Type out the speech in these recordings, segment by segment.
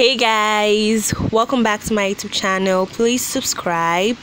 hey guys welcome back to my youtube channel. Please subscribe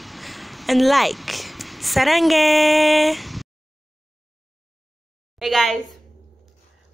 and like. Saranghe! Hey guys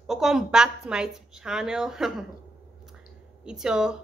welcome back to my youtube channel. It's your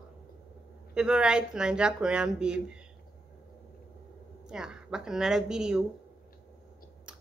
favorite Naija Korean babe. Yeah back in another video.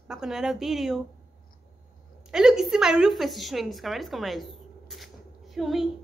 Back on another video. And look you see my real face is showing this camera. This camera is me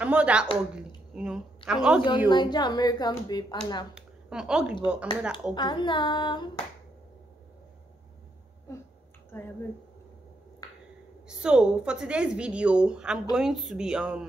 I'm not that ugly, you know. I'm And ugly. Your oh. Naija American babe, Anna. I'm ugly, but I'm not that ugly. Anna. So for today's video, I'm going to be um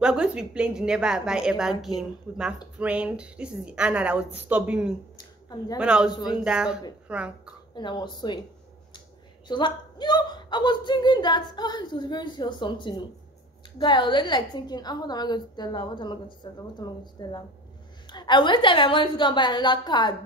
we're going to be playing the Never Have I Ever game with my friend. This is the Anna that was disturbing me when I was doing that stubborn. prank. And I was sewing. She was like, you know, I was thinking that ah, it was very serious something. Guy, I was already like thinking, ah, what am I going to tell her? What am I going to tell her? What am I going to tell her? I wasted my money to go and buy another card.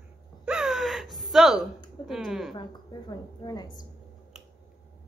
So Okay, Mm. Frank. Very funny. Very nice.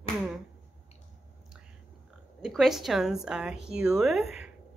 mm, the questions are here.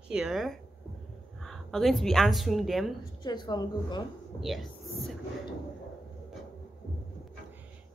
Here. I'm going to be answering them Straight from Google. Yes.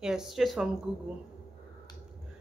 Yes, straight from Google.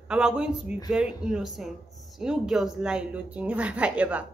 And we're going to be very innocent. You know, girls lie a lot. You never ever ever.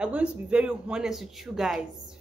I'm going to be very honest with you guys.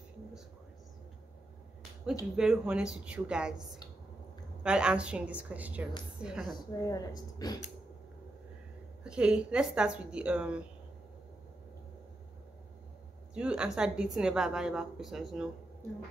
I'm going to be very honest with you guys while answering these questions. Yes, very honest. okay, let's start with the um. Do you answer dating ever ever ever questions? No, No.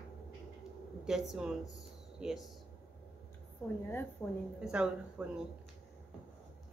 dirty ones. Yes. Funny. I like funny. Be funny.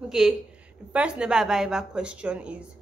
Okay, the first never have I ever question is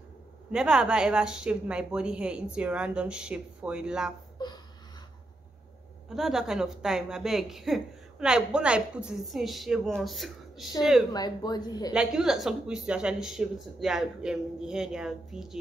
Never have I ever shaved my body hair into a random shape for a laugh. I don't have that kind of time, I beg. when I when I put it in shave once. Shave shave. my body hair. Like you know that some people used to actually shave it their um the hair, their VJ.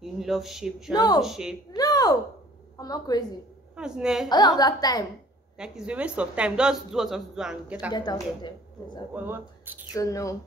You love shape, No. triangle shape. No, I'm not crazy. That's ne- I don't have that time. Like it's a waste of time. Just do what you want to do and get out, Get out of there. What- Exactly. So no,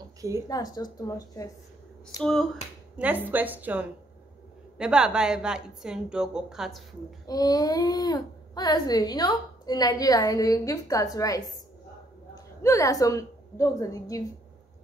Okay. that's just too much stress. So, next Mm. question. Never have I ever eaten dog or cat food. Eh, honestly, you know, in Nigeria, they give cats rice. You know, there are some dogs that they give,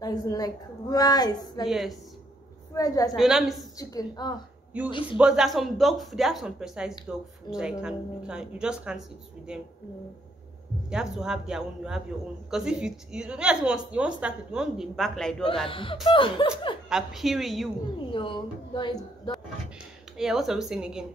like, like rice, like yes. fried rice You and miss chicken. Ah, you eat but there's some dog food, they have some precise dog foods No, that you can no, you can you just can't eat with them. no. They have to have their own, you have your own. Because if you you just want you won't start it, you won't be back like dog abi. I pity you. no, don't. Don't, Yeah, what are we saying again?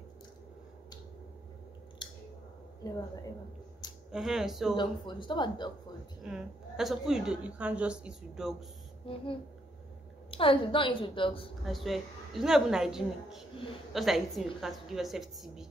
never ever ever. Uh-huh. So dog food. Stop at dog food. mm, there's some food you do, you can't just eat with dogs. Mm-hmm. Honestly, don't eat with dogs. I swear. It's not even hygienic. Just like eating with cats will give yourself TB.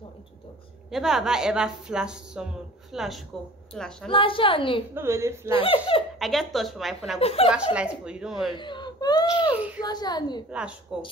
Don't eat with dogs. Never have I ever flashed someone. Flash go. Flash. I flash on you. Not really flash. I get touched from my phone. I go flash lights for you. Don't worry. flash on you. Flash go.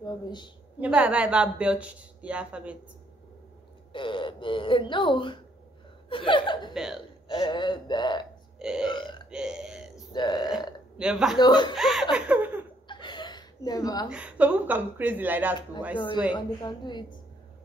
Rubbish. Never have I ever belched the alphabet. Eh, no. Never. No. Never. Some people can be crazy like that too. I, you, swear. and they can do it.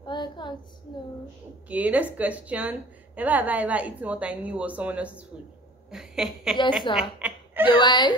But I can't. No. Okay, next question. Never have I ever eaten what I knew was someone else's food. Yes, sir. The wine.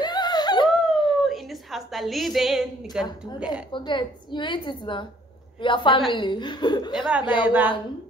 In this house that living, you can ah, do Okay, that. Forget. You eat it now. We are family. Never have We I ever one.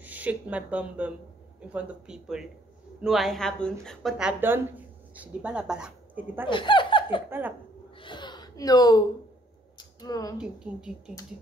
shake my bum bum in front of people. No, I haven't. But I've done. Shidi bala bala. Shidi bala bala. Shidi bala. No. No. Ding, ding, ding, ding, ding.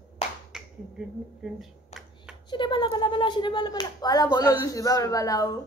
She dey bala bala bala. She dey bala bala. Wala but no she dey bala bala oh.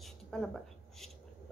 Shidi bala bala. Bala.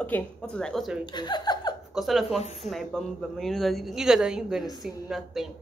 Okay, what was I? What were we doing? Because all of you want to see my bum bum. You guys, you guys are you gonna see nothing.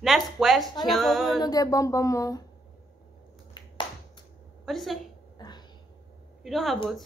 Next question. Wala but no get bum bum oh. What do you say? You don't have what?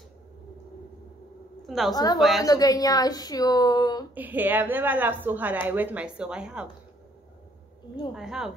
Something that was so fire. no get people. nyash oh. Hey, I've never laughed so hard. I wet myself. I have. No. I have.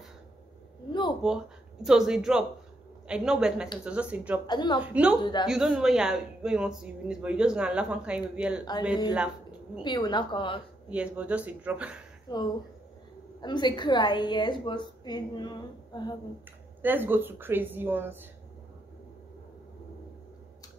No. But it was a drop. I did not wet myself. It was just a drop. I don't know You do that. you don't know when you are, when you want to urinate, but you just gonna laugh and kind of weird, weird laugh. Pee will not come out. Yes, but just a drop. No. Oh. I'm say cry, yes, but speed, no. I haven't. Let's go to crazy ones.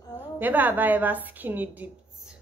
Oh. Never have I ever skinny dipped. So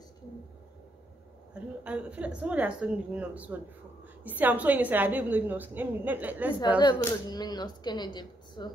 skinny. I don't. I feel like somebody has told me the meaning of this word before. You see, I'm so innocent. I don't even know the meaning of skinny. Let me let, let, let's Yes, I don't even know the meaning of skinny dip, so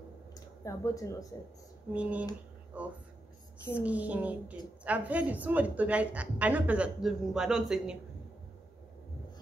we are both innocent. meaning of Skinny. skinny dipped. I've heard it. Somebody told me. I, I, I know a person that told me, but I don't say the name.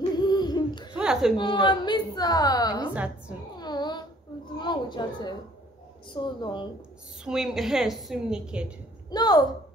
oh, Somebody has told me. I miss her. I miss her too. Oh, what's wrong with chatting? So long. Swim, eh, swim naked. No.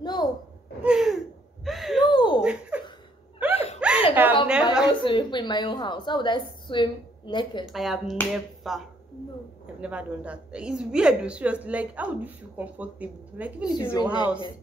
No. No. I I have never. pool in my own house, how would I swim naked? I have never. No. I've never done that. It's weird, though, seriously. Like, how would you feel comfortable? Like, even if it's your house. naked.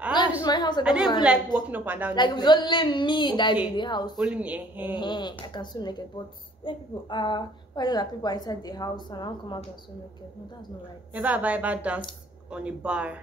Ah, no, it's my house, I I don't, don't even like walking up and down. Like it's only me that is in the house. Only me. eh, eh. I can swim naked, but where people are, I know that people are inside the house and I don't come out and swim naked. No, that's not right. Never have I ever danced on a bar.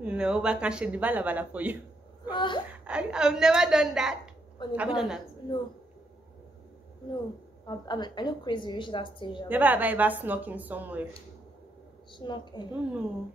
No, but I can shake the bala bala for you. I, I've never done that. Have you done that? No. No. I, I, mean, I know crazy reached that stage. I'm Never like, have I ever snuck in somewhere. Snuck I don't know.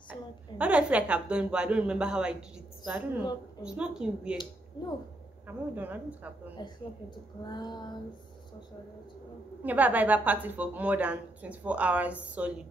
Snuck in. How do I feel like I've done, but I don't remember how I did it. So I don't know. Snuck in. Snuck in where? No. I've not done. I don't think I've done I it. snuck into class. Stuff like that. Never have I ever partied for more than 24 hours solid.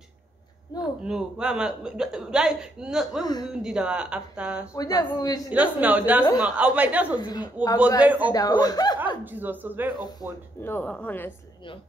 No. No. Why am I? Do, do I no, when we even did our after. We just party, wish- You just now just dance now. Oh, my dance was, was, I'm was very awkward. ah, Jesus, it was very awkward. No, honestly, no.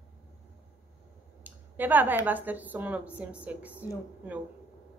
Never have I ever slept with someone of the same sex. No. No,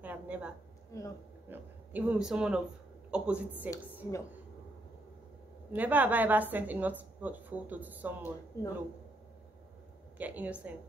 I have never. No. No. Even with someone of opposite sex. No. Never have I ever sent a not photo to someone. No. You're innocent.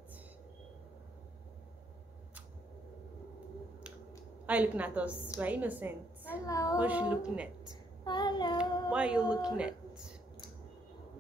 Why are you looking at us? We're innocent. Hello. What are you looking at? Hello. What are you looking at?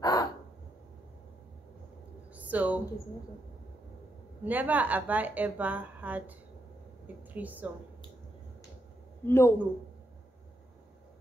Ah. So, never have I ever had a threesome. No. No.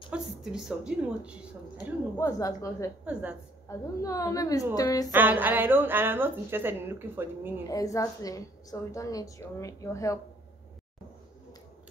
What is threesome? Do you know what threesome is? I don't know. What's that gonna say? What's that? I don't know. I don't Maybe it's know. three And, and I don't. And I'm not interested in looking for the meaning. Exactly. So we don't need your your help.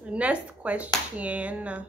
Next question. Yeah.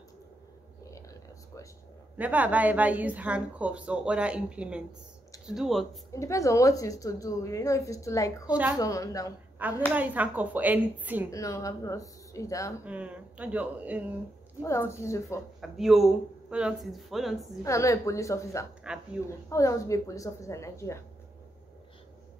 Next question. Never have I ever used handcuffs or other implements. To do what? It depends on what it's to do. You know, if it's to like hold Sha- someone down. I've never used handcuff for anything. No, i've not either. Mm. What do you, um, What I want to use it for? Abio. What don't you What don't you for I'm not a police officer. Abio. How would I want to be a police officer in Nigeria?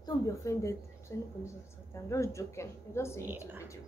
Don't be offended to any police officer. I'm just joking. I'm just saying it to Yeah. video.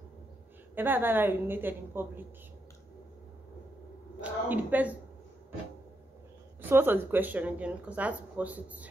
Never have I ever urinated in public. It depends. So what was the question again? Because I had to pause it.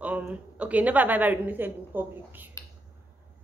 Um. Okay. Never have I ever urinated in public.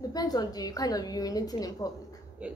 Depends on the kind of urinating in public.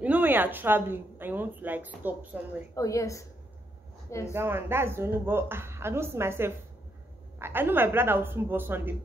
You know when you are traveling and you want to like stop somewhere. Oh yes. Yes. Yes. That one. That's the only. But I don't see myself. I, I know my brother will soon burst Sunday.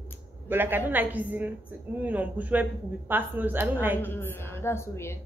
But like I don't like using you know bush where people be passing. I don't like Um, no, no, it. that's so weird.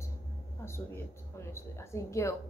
That's so weird, honestly. As a girl,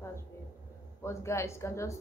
that's weird. But guys can just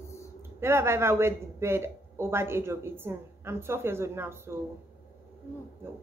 Never have I ever wet the bed over the age of 18. I'm 12 years old now, so no. no.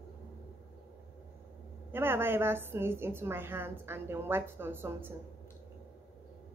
Never have I ever sneezed into my hands and then wiped on something.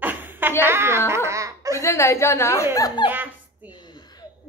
Yes, Is it Nigeria now? You're nasty.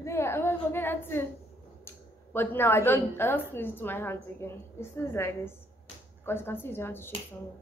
Yeah, I forget that too. But now I don't I don't sneeze into my hands again. It sneeze like this. Because you can see your hand to shake somewhere.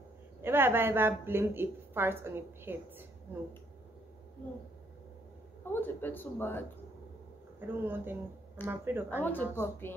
Never have I ever blamed a fart on a pet. No, No. I want a pet so bad. I don't want any. I'm afraid of animals. I want a puppy.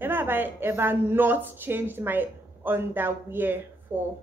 Never have I ever not changed my underwear for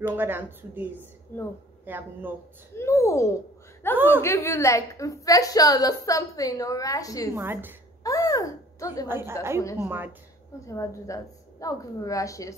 longer than two days. No. I have not. No. That will give you like infections or something or Are rashes. you mad? Ah, don't ever Are, do that. are you honestly. mad? Don't ever do that. That will give you rashes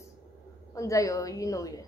under your, you know, yeah.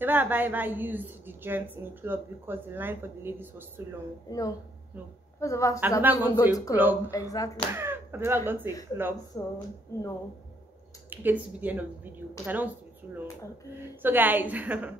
Never have I ever used the gents in a club because the line for the ladies was too long. No. No. First of all, I've never gone go to to a club. Exactly. I've never gone to a club. So no. Okay, this will be the end of the video because I don't want to be too long. Okay. So guys,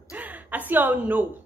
as you all know,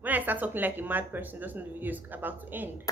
when I start talking like a mad person, just know the video is about to end.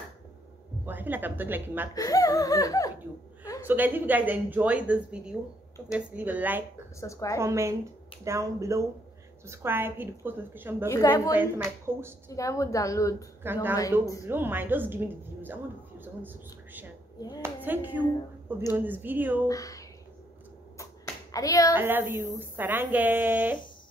Well, I feel like I'm talking like a mad person from the beginning of the video. So guys, if you guys enjoyed this video, don't forget to leave a like, Subscribe. comment down below, subscribe, hit the post notification bell, You can even- my post. You can even download. You can download. mind. You don't mind, just give me the views. I want the views. I want the subscription. Yeah. Thank you for being viewing this video. Adios. I love you. Saranghe.